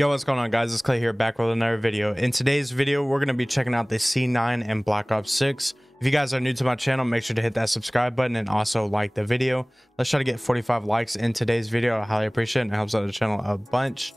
Yo, what's going on guys? It's Klay here back with another video. In today's video, we're going to be checking out the C9 and Black Ops 6. If you guys are new to my channel, make sure to hit that subscribe button and also like the video. Let's try to get 45 likes in today's video. I highly appreciate it. And it helps out the channel a bunch.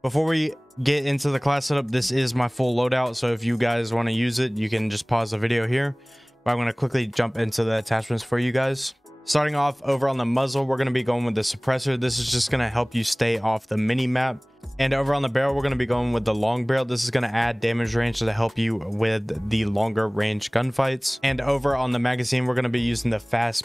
Before we get into the class setup, this is my full loadout. So if you guys want to use it, you can just pause the video here. But I'm going to quickly jump into the attachments for you guys. Starting off over on the muzzle, we're going to be going with the suppressor. This is just going to help you stay off the mini map. And over on the barrel, we're going to be going with the long barrel. This is going to add damage range to help you with the longer range gunfights. And over on the magazine, we're going to be using the Fast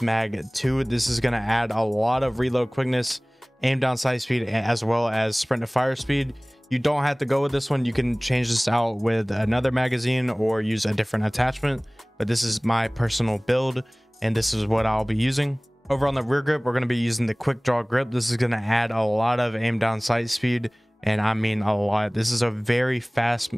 Mag 2. This is going to add a lot of reload quickness, aim down sight speed, as well as sprint to fire speed. You don't have to go with this one. You can change this out with another magazine or use a different attachment. But this is my personal build and this is what I'll be using. Over on the rear grip, we're going to be using the quick draw grip. This is going to add a lot of aim down sight speed and I mean a lot. This is a very fast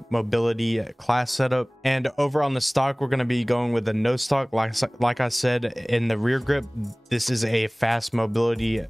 mobility uh, class setup. And over on the stock, we're going to be going with the no stock. Like, like I said, in the rear grip, this is a fast mobility uh,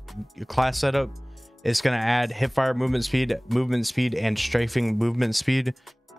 class setup. It's going to add hip fire movement speed, movement speed, and strafing movement speed.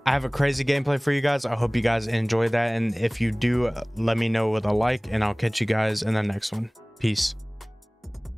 I have a crazy gameplay for you guys. I hope you guys enjoy that. And if you do, let me know with a like and I'll catch you guys in the next one. Peace.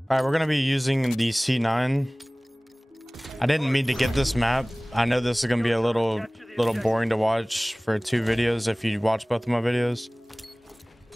All right, we're going to be using the C9. I didn't mean to get this map. I know this is going to be a little little boring to watch for two videos if you watch both of my videos.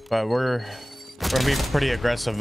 But we're, we're going to be pretty aggressive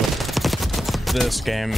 this game.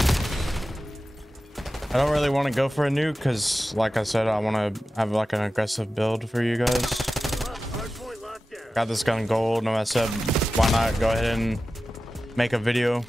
I don't really want to go for a nuke because, like I said, I want to have like an aggressive build for you guys. Got this gun gold, no I said, why not go ahead and make a video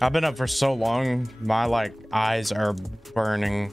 I've been up for so long, my like eyes are burning.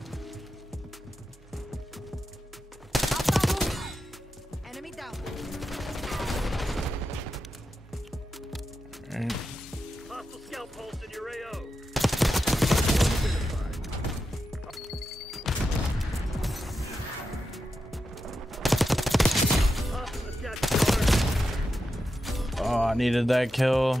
Oh, I needed that kill.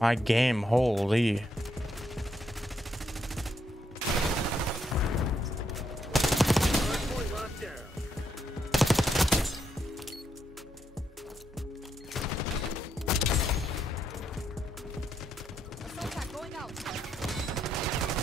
My game, holy.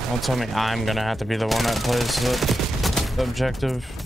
Don't tell me I'm gonna have to be the one that plays the, the objective.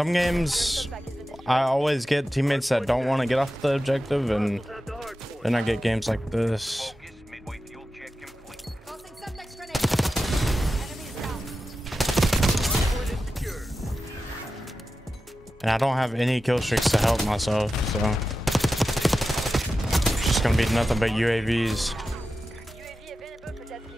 Some games, I always get teammates that don't want to get off the objective, and then I get games like this. And I don't have any kill streaks to help myself, so it's just gonna be nothing but UAVs.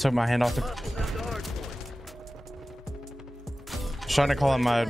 Took my hand off the trying to call on my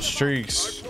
streaks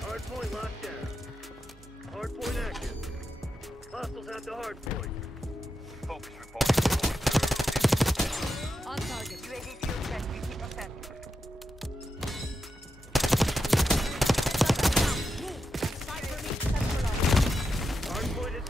Hardpoint locked down. Hardpoint active. Hostiles have the hardpoint. Focus reporting. On target.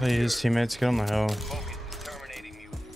Please, his teammates get on the hill.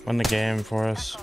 Win the game for us.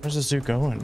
Where's the zoo going?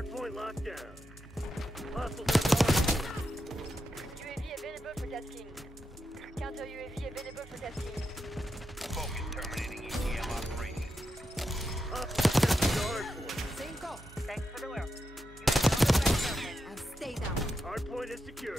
Hard point locked down. Hostiles have the. UAV available for tasking. Counter UAV available for tasking. Focus terminating ECM operation. Hostiles have captured the hard point. Cinco. Thanks for the work. UAV on the way terminate. And stay down. Hard point is secure.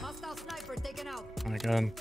Hostile sniper taken out. Oh my god.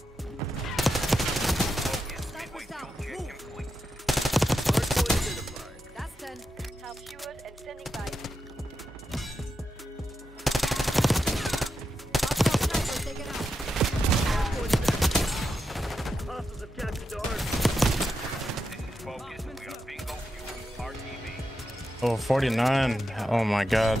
Oh, 49. Oh my god.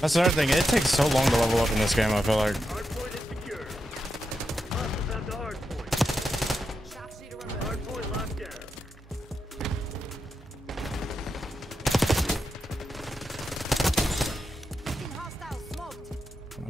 That's another thing. It takes so long to level up in this game, I feel like.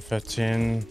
15.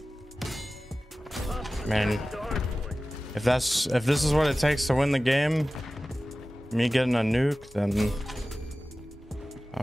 Man. If that's if this is what it takes to win the game, me getting a nuke, then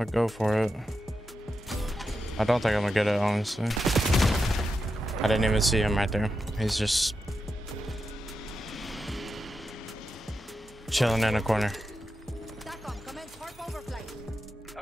I'll go for it. I don't think I'm gonna get it, honestly. I didn't even see him right there. He's just chilling in a corner. TACOM commence harp overflight.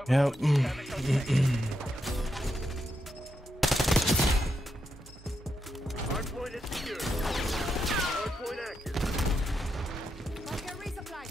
Yep. Hard point is secure. Hard point active. Target resupply.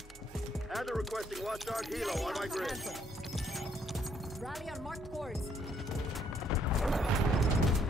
Adler requesting watchdog helo on my grid.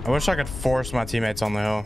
I wish I could force my teammates on the hill.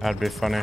That'd be funny.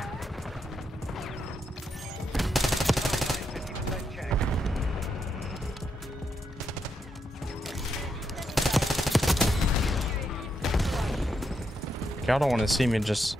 Y'all don't want to see me just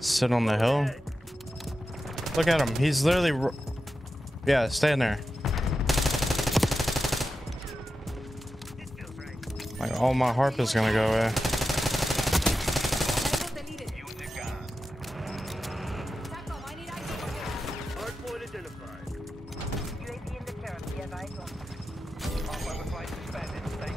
sit on the hill. Look at him. He's literally. Yeah, stay in there. Like all my harp is gonna go away.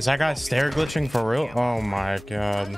Is that guy stair glitching for real? Oh my god.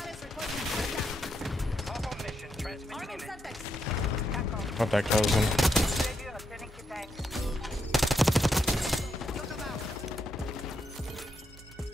Hope that kills.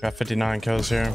Got 59 kills here.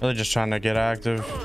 Really just trying to get active.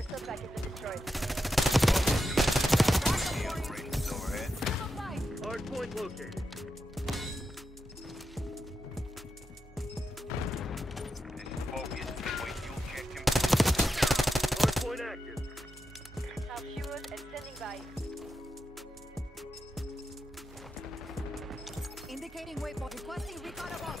Waypoint. Requesting recon above.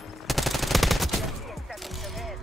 UAV established overhead.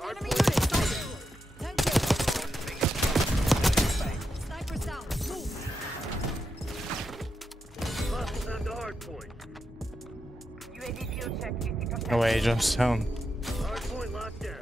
Hard Enemy point. unit sighted. Ten kills. Snipers down. Move. UAV fuel check 50%. No way, he jumps down. Hardpoint locked down.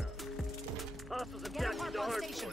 Hostiles have Get a captured mark the on hardpoint. station.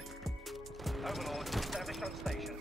Overlord established on station.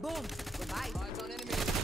Boom. Goodbye. Eyes on enemy.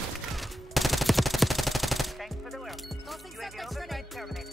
Thanks for the work. UAV suspects terminated.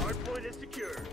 Hardpoint is secure.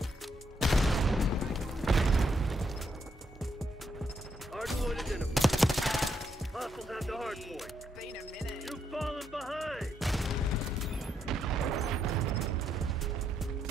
Hardpoint identified. Hostiles have the hardpoint. Been a minute. You've fallen behind.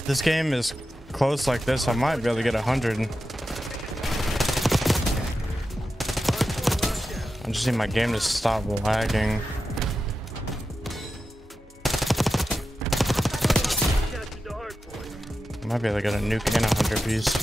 This game is close like this. I might be able to get a hundred. Hardpoint locked down. I just need my game to stop lagging. Might be able to get a nuke a hundred piece.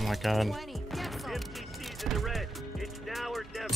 Oh my god. 20. Get some. MTC's in the red. It's now or never.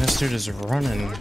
This dude is running.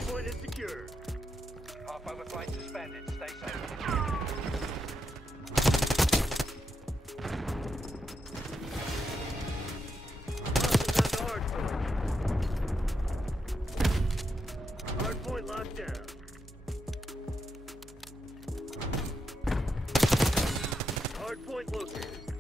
Hardpoint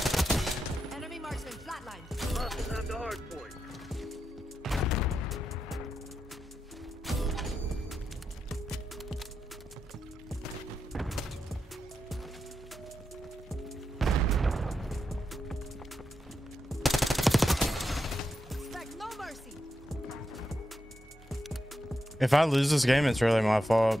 If I lose this game, it's really my fault.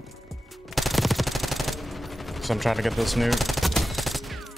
So I'm trying to get this nuke.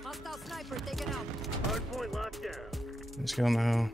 Hostile sniper taken out. Hardpoint locked down. Let's go now.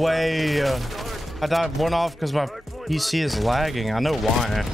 Way. Uh, I died one off because my PC is lagging. I know why.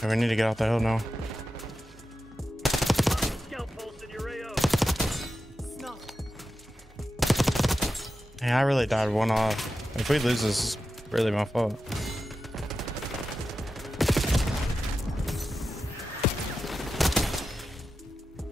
And we need to get out the hill now. Hey, I really died one off. If we lose this, it's really my fault.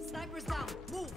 Snipers down. Move.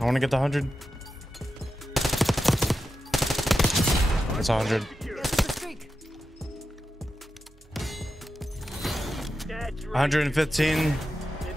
I want to get the 100. It's 100. Secure. A streak. Stats ready. 115.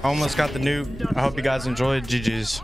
Almost got the nuke. I hope you guys enjoyed. GG's.